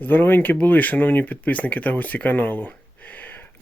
Здоровенькі були, шановні підписники та гості каналу.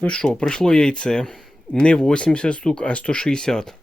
Ну що, прийшло яйце. Не 80 штук, а 160.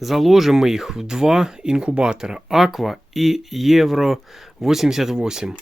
Заложимо їх в два інкубатора Аква і Євро 88.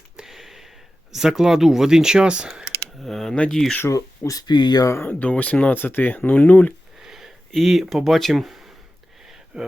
Закладу в один час. Е, Надію, що успію я до 18.00. І побачимо, е,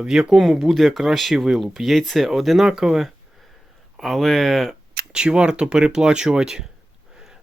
в якому буде кращий вилуп. Яйце одинакове, але чи варто переплачувати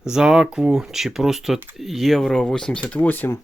за акву, чи просто євро 88.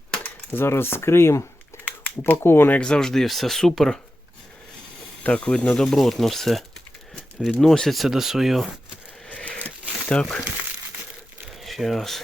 Зараз скриємо. Упаковано, як завжди, все супер. Так, видно, добротно все відноситься до свого. Так. Зараз.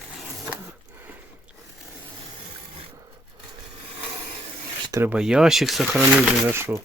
Треба ящик сохранити, за що.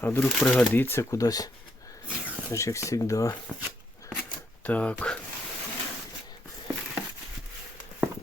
А вдруг пригодиться кудись. Як завжди. Так.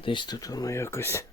Десь тут воно якось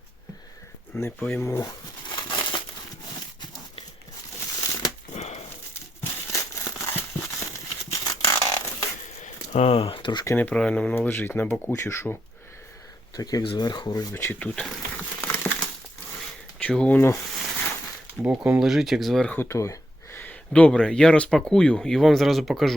не пойму. А, трошки неправильно воно лежить на боку чи що. Так як зверху вроде чи тут. Чого воно боком лежить, як зверху той. Добре, я розпакую і вам зразу покажу.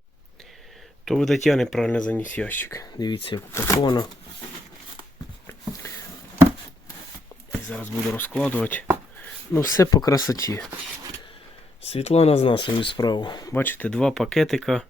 То видать я неправильно заніс ящик. Дивіться, як упаковано. І зараз буду розкладувати. Ну, все по красоті. Світлана зна свою справу. Бачите, два пакетика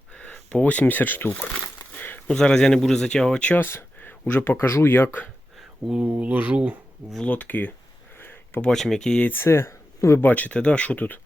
по 80 штук. Ну, зараз я не буду затягувати час. Уже покажу, як уложу в лотки. Побачимо, яке яйце. Ну, ви бачите, да, що тут.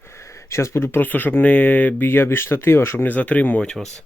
Зараз буду просто, щоб не бі- без штатива, щоб не затримувати вас.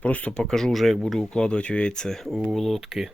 Просто покажу вже, як буду укладувати в яйце у лотки.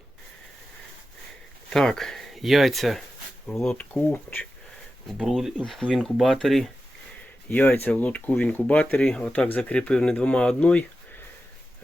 Так, яйця в лотку в інкубаторі. Яйця в лотку в інкубаторі. Отак закріпив не двома а одною.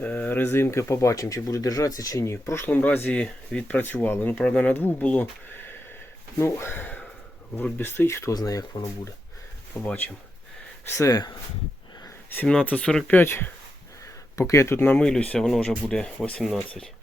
Е, Резинки побачимо, чи буде держатися, чи ні. В прошлому разі відпрацювали. Ну, правда, на двох було. Ну, вроді стоїть, хто знає, як воно буде. Побачимо. Все. 17.45. Поки я тут намилюся, воно вже буде 18.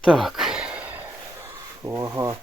Так. Вага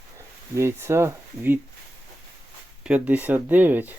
яйця від 59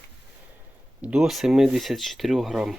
до 74 грам.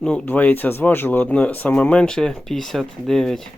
Ну, два яйця зважили, одне саме менше 59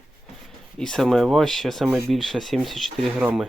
і саме важче, саме більше 74 грами.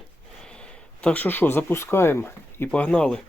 Так що що, запускаємо і погнали.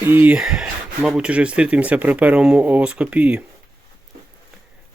І, мабуть, вже зустрітимося при першому овоскопії.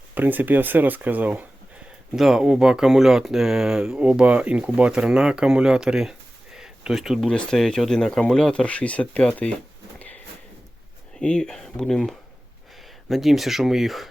В принципі, я все розказав. Да, оба, акумулят... е, оба інкубатори на акумуляторі. Тобто тут буде стояти один акумулятор 65-й. І будемо. Надіємося, що ми їх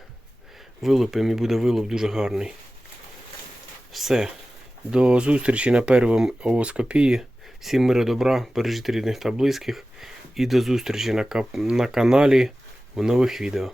вилупимо і буде вилуп дуже гарний. Все. До зустрічі на першому овоскопії. Всім миру добра, бережіть рідних та близьких. І до зустрічі на, на каналі в нових відео.